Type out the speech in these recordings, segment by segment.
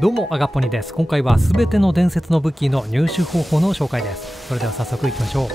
どうもアガポニです今回はすべての伝説の武器の入手方法の紹介ですそれでは早速いきましょう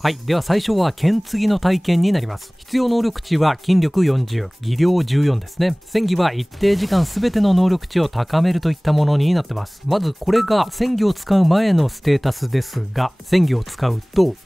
はい。では最初は剣継ぎの体験になります。必要能力値は筋力40、技量14ですね。戦技は一定時間全ての能力値を高めるといったものになってます。まずこれが戦技を使う前のステータスですが、戦技を使うと、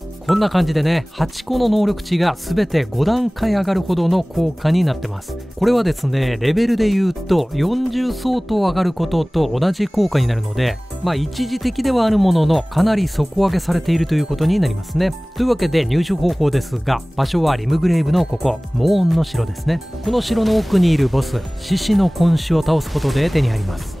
こんな感じでね、8個の能力値が全て5段階上がるほどの効果になってます。これはですね、レベルで言うと40相当上がることと同じ効果になるので、まあ一時的ではあるもののかなり底上げされているということになりますね。というわけで入手方法ですが、場所はリムグレイブのここ、モーンの城ですね。この城の奥にいるボス、獅子の魂種を倒すことで手に入ります。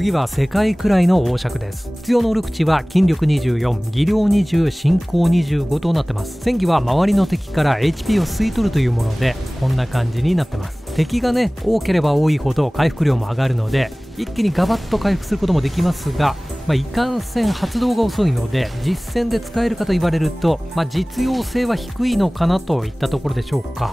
次は世界くらいの王爵です。必要能力値は筋力24技量20進行25となってます。戦技は周りの敵から HP を吸い取るというものでこんな感じになってます。敵がね多ければ多いほど回復量も上がるので一気にガバッと回復することもできますがまあ、いかんせん発動が遅いので実戦で使えるかと言われると、まあ、実用性は低いのかなといったところでしょうか。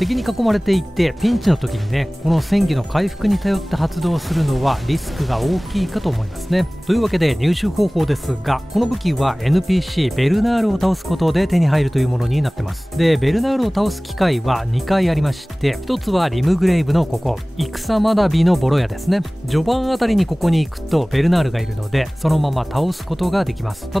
敵に囲まれていてピンチの時にねこの戦技の回復に頼って発動するのはリスクが大きいかと思いますね。というわけで入手方法ですがこの武器は NPC ベルナールを倒すことで手に入るというものになってます。でベルナールを倒す機会は2回ありまして1つはリムグレイブのここ戦学びのボロ屋ですね。序盤あたりにここに行くとベルナールがいるのでそのまま倒すことができます。た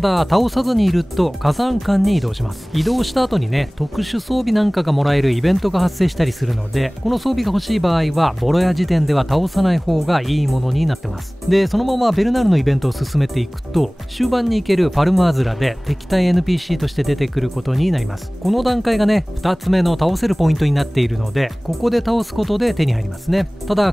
だ倒さずにいると火山間に移動します。移動した後にね特殊装備なんかがもらえるイベントが発生したりするのでこの装備が欲しい場合はボロ屋時点では倒さない方がいいものになってます。でそのままベルナールのイベントを進めていくと終盤に行けるファルムアズラで敵対 NPC として出てくることになります。この段階がね2つ目の倒せるポイントになっているのでここで倒すことで手に入りますねただ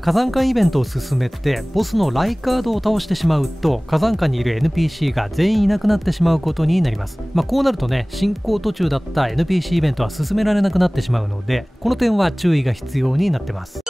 火山間イベントを進めてボスのライカードを倒してしまうと火山間にいる NPC が全員いなくなってしまうことになります。まあ、こうなるとね、進行途中だった NPC イベントは進められなくなってしまうので、この点は注意が必要になってます。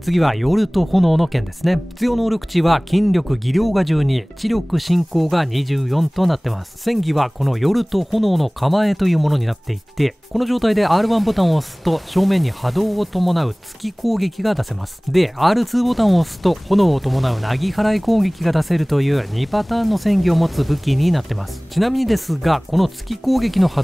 次は夜と炎の剣ですね。必要能力値は筋力技量が12知力進行が24となってます。戦技はこの夜と炎の構えというものになっていてこの状態で R1 ボタンを押すと正面に波動を伴う月攻撃が出せます。で R2 ボタンを押すと炎を伴うなぎ払い攻撃が出せるという2パターンの戦技を持つ武器になってます。ちなみにですがこの月攻撃の波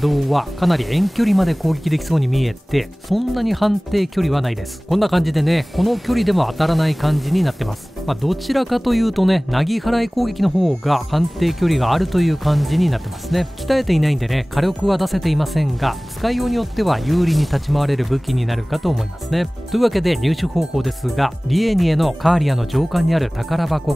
動はかなり遠距離まで攻撃できそうに見えてそんなに判定距離はないです。こんな感じでねこの距離でも当たらない感じになってます。まあ、どちらかというとね、なぎ払い攻撃の方が判定距離があるという感じになってますね。鍛えていないんでね、火力は出せていませんが、使いようによっては有利に立ち回れる武器になるかと思いますね。というわけで入手方法ですが、リエニエのカーリアの上官にある宝箱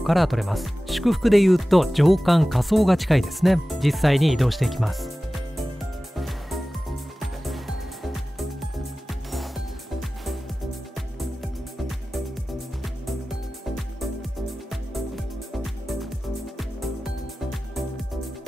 から取れます。祝福で言うと上官仮想が近いですね。実際に移動していきます。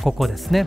ここですね。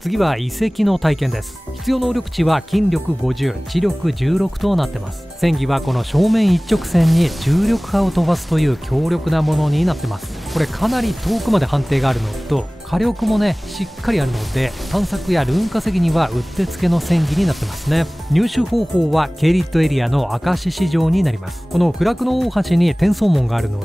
次は遺跡の体験です。必要能力値は筋力50知力16となってます。戦技はこの正面一直線に重力波を飛ばすという強力なものになってます。これかなり遠くまで判定があるのと火力もねしっかりあるので探索やルーン稼ぎにはうってつけの戦技になってますね。入手方法はケイリットエリアの明石市場になります。この不落の大橋に転送門があるの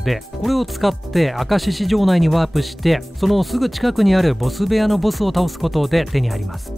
でこれを使って明石市場内にワープしてそのすぐ近くにあるボス部屋のボスを倒すことで手に入ります。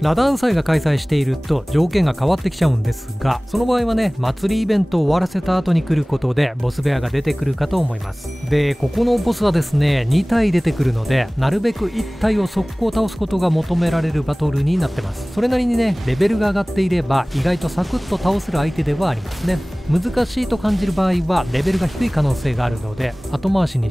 ラダン祭が開催していると条件が変わってきちゃうんですがその場合はね祭りイベントを終わらせた後に来ることでボスベアが出てくるかと思います。でここのボスはですね2体出てくるのでなるべく1体を速攻倒すことが求められるバトルになってます。それなりにねレベルが上がっていれば意外とサクッと倒せる相手ではありますね。難しいと感じる場合はレベルが低い可能性があるので後回しに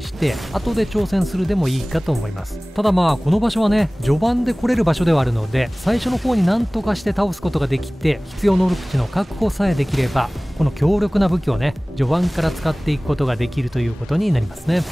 して後で挑戦するでもいいかと思います。ただまあこの場所はね序盤で来れる場所ではあるので最初の方に何とかして倒すことができて必要能力値の確保さえできればこの強力な武器をね序盤から使っていくことができるということになりますね。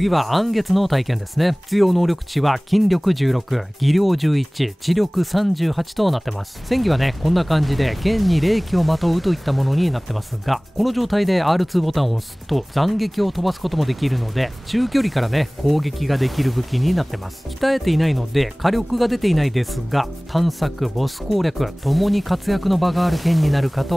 次は暗月の体験ですね。必要能力値は筋力16技量11知力38となってます。戦技はねこんな感じで剣に霊気をまとうといったものになってますがこの状態で R2 ボタンを押すと斬撃を飛ばすこともできるので中距離からね攻撃ができる武器になってます。鍛えていないので火力が出ていないですが探索ボス攻略ともに活躍の場がある剣になるかと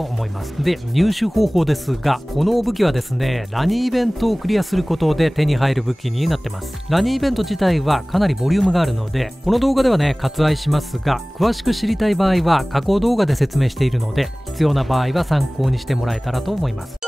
思います。で入手方法ですがこの武器はですねラニーイベントをクリアすることで手に入る武器になってます。ラニーイベント自体はかなりボリュームがあるのでこの動画ではね割愛しますが詳しく知りたい場合は加工動画で説明しているので必要な場合は参考にしてもらえたらと思います。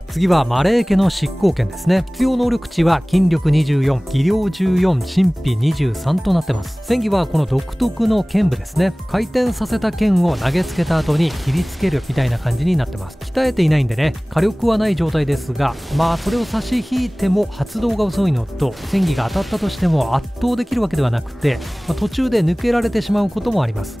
次はマレー家の執行権ですね。必要能力値は筋力24技量14神秘23となってます。戦技はこの独特の剣舞ですね。回転させた剣を投げつけた後に切りつけるみたいな感じになってます。鍛えていないんでね火力はない状態ですがまあそれを差し引いても発動が遅いのと戦技が当たったとしても圧倒できるわけではなくて、まあ、途中で抜けられてしまうこともあります。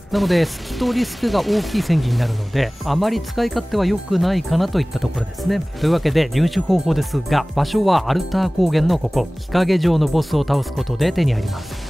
なので隙とリスクが大きい戦技になるのであまり使い勝手は良くないかなといったところですね。というわけで入手方法ですが場所はアルター高原のここ日陰城のボスを倒すことで手に入ります。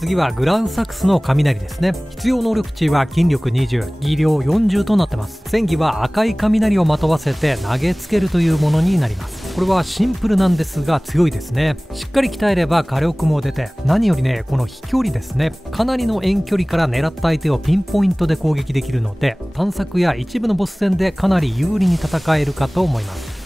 次はグランサックスの雷ですね。必要能力値は筋力20技量40となってます。戦技は赤い雷をまとわせて投げつけるというものになります。これはシンプルなんですが強いですね。しっかり鍛えれば火力も出て何よりねこの飛距離ですね。かなりの遠距離から狙った相手をピンポイントで攻撃できるので探索や一部のボス戦でかなり有利に戦えるかと思います。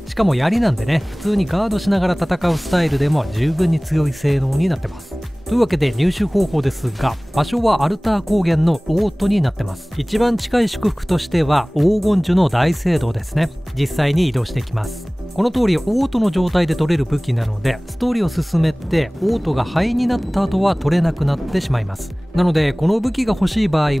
しかも槍なんでね普通にガードしながら戦うスタイルでも十分に強い性能になってます。というわけで入手方法ですが場所はアルター高原のオートになってます。一番近い祝福としては黄金樹の大聖堂ですね。実際に移動していきます。この通りオートの状態で取れる武器なのでストーリーを進めてオートが灰になった後は取れなくなってしまいます。なのでこの武器が欲しい場合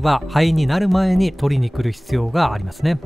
は灰になる前に取りに来る必要がありますね。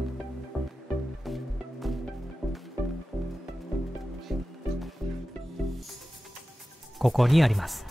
ここにあります。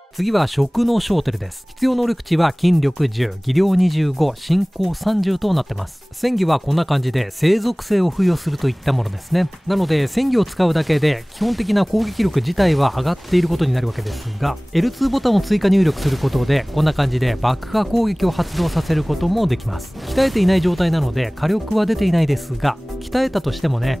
次は食のショーテルです。必要能力値は筋力10、技量25、進行30となってます。戦技はこんな感じで生属性を付与するといったものですね。なので戦技を使うだけで基本的な攻撃力自体は上がっていることになるわけですが、L2 ボタンを追加入力することでこんな感じで爆破攻撃を発動させることもできます。鍛えていない状態なので火力は出ていないですが、鍛えたとしてもね、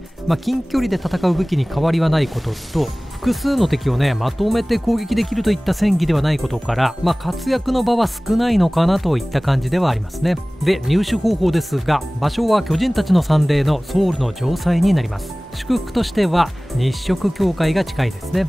まあ、近距離で戦う武器に変わりはないことと、複数の敵をねまとめて攻撃できるといった戦技ではないことから、まあ、活躍の場は少ないのかなといった感じではありますね。で入手方法ですが場所は巨人たちの参礼のソウルの城塞になります。祝福としては日食協会が近いですね。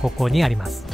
ここにあります。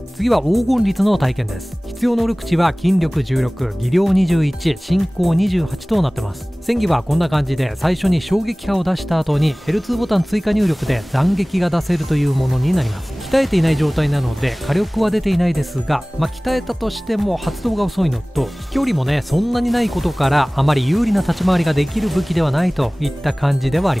次は黄金律の体験です。必要能力値は筋力16技量21進行28となってます。戦技はこんな感じで最初に衝撃波を出した後に L2 ボタン追加入力で斬撃が出せるというものになります。鍛えていない状態なので火力は出ていないですが、まあ、鍛えたとしても発動が遅いのと飛距離もねそんなにないことからあまり有利な立ち回りができる武器ではないといった感じではあり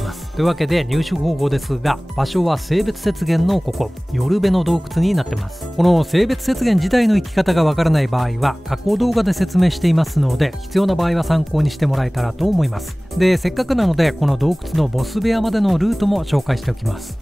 ます。というわけで入手方法ですが場所は性別雪原のここ夜辺の洞窟になってます。この性別雪原自体の生き方がわからない場合は加工動画で説明していますので必要な場合は参考にしてもらえたらと思います。思います。でせっかくなのでこの洞窟のボス部屋までのルートも紹介しておきます。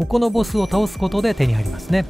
ここのボスを倒すことで手に入りますね。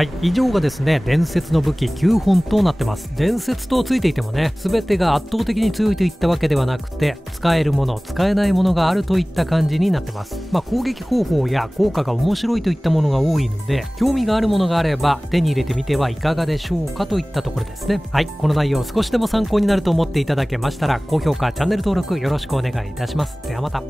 はい。以上がですね伝説の武器9本となってます。伝説とついていてもね全てが圧倒的に強いといったわけではなくて使えるもの使えないものがあるといった感じになってます。まあ攻撃方法や効果が面白いといったものが多いので興味があるものがあれば手に入れてみてはいかがでしょうかといったところですね。はい。この内容少しでも参考になると思っていただけましたら高評価チャンネル登録よろしくお願いいたします。ではまた。